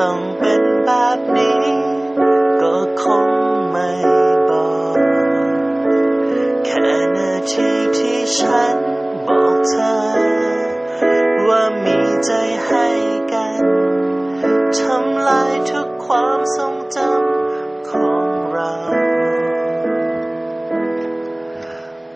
ต้องเป็นแบบนี้ ก็คงไม่บอก แค่นาทีที่ฉันบอกเธอ ว่ามีใจให้กันทำลายทุกความทรงจำของเรา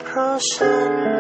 เพราะฉัน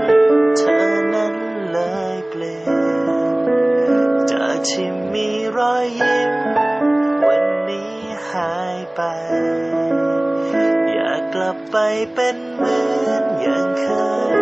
บไปเป็นเหมือนอย่างเคย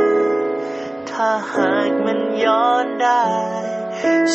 ถ้าหากมันย้อนได้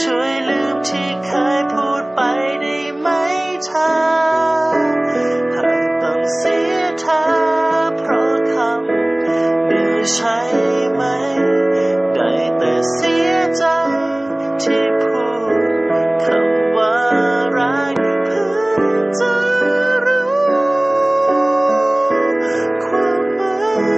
ช่วยลืมที่เคย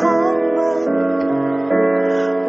ถามมัน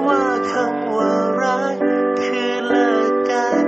ว่าคำว่ารักคือเลิกกัน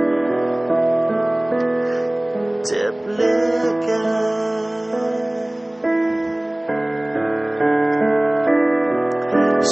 เจ็บเลือกัน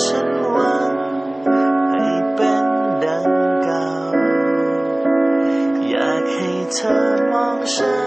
ฉันหวังให้เป็นดังเก่าอยากให้เธอมองฉัน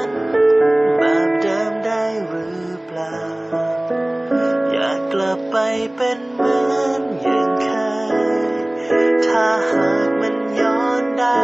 ลับไปเป็นเหมือนอย่างเคย ถ้าหากมันย้อนได้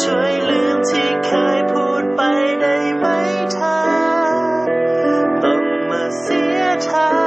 ช่วยลืมที่เคยพูดไปได้ไหมเธอต้องมาเสียท่า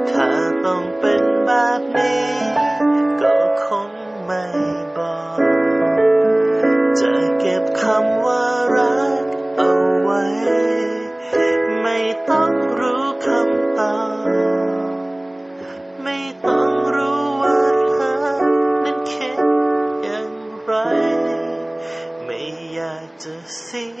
still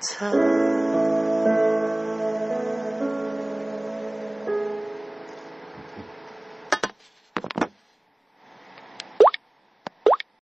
turn.